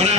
మన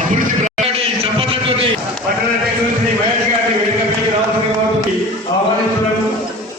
అభివృద్ధి ప్రయాణి చంపతట్టుని పట్టణ టెక్నాలజీ మహేష్ గారిని వెనుకపై రామోటి ఆహ్వానిస్తున్నాము.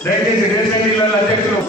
దయచేసి రేషన్ జిల్లాల అధ్యక్షులు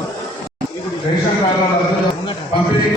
రేషన్ కార్యాలయాలు పంపిణీ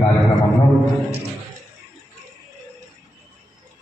కార్యక్రమంలో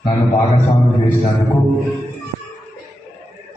నన్ను భాగస్వామ్యం చేసినందుకు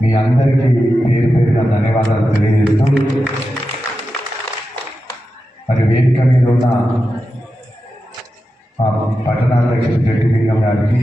మీ అందరికీ పేరు పేరున ధన్యవాదాలు తెలియజేస్తూ మరి వేదిక మీద ఉన్న మా పట్టణాధ్యక్షుడు జడ్డిలింగం గారికి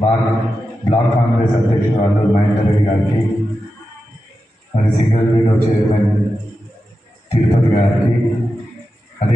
మా బ్లాక్ కాంగ్రెస్ అధ్యక్షుడు అల్లూరు మహేందర్ రెడ్డి గారికి మరి సింగిల్ విండో చైర్మన్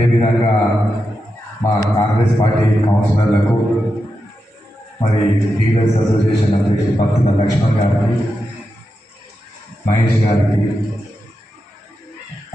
అదేవిధంగా మా కాంగ్రెస్ పార్టీ కౌన్సిలర్లకు మరి టీచర్స్ అసోసియేషన్ అధ్యక్షుడు భక్తుల లక్ష్మణ్ గారికి మహేష్ గారికి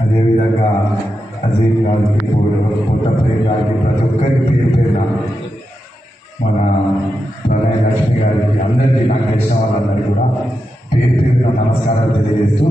అదేవిధంగా అజీజ్ గారికి పుట్టప్రేమ్ గారికి ప్రతి ఒక్కరికి పేరు పేరున మన ప్రణయ్ లక్ష్మి గారికి అందరికీ నాకు తెలిసిన వాళ్ళందరికీ కూడా పేరు పేరున నమస్కారాలు తెలియజేస్తూ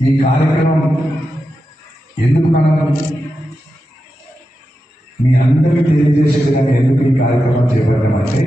ఈ కార్యక్రమం ఎందుకు మనం మీ అందరికీ తెలియజేసే విధంగా ఎందుకు ఈ కార్యక్రమం చేపట్టామంటే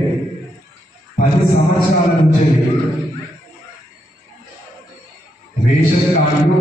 పది సంవత్సరాల నుంచి రేషన్ కార్డు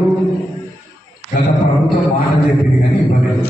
గత ప్రభుత్వం మాట చెప్పింది కానీ ఇవ్వలేదు.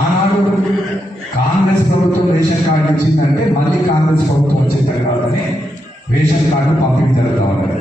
ఆనాడు కాంగ్రెస్ ప్రభుత్వం రేషన్ కార్డు ఇచ్చిందంటే మళ్ళీ కాంగ్రెస్ ప్రభుత్వం వచ్చిన తర్వాతనే రేషన్ కార్డు పంపిణీ జరుగుతూ ఉన్నది.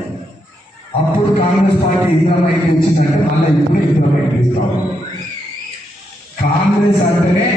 అప్పుడు కాంగ్రెస్ పార్టీ ఎగ్జామ్ అయితే ఇచ్చిందంటే మళ్ళీ ఇప్పుడు ఎగ్జామ్ అయితే కాంగ్రెస్ అంటేనే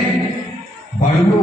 బడుగు.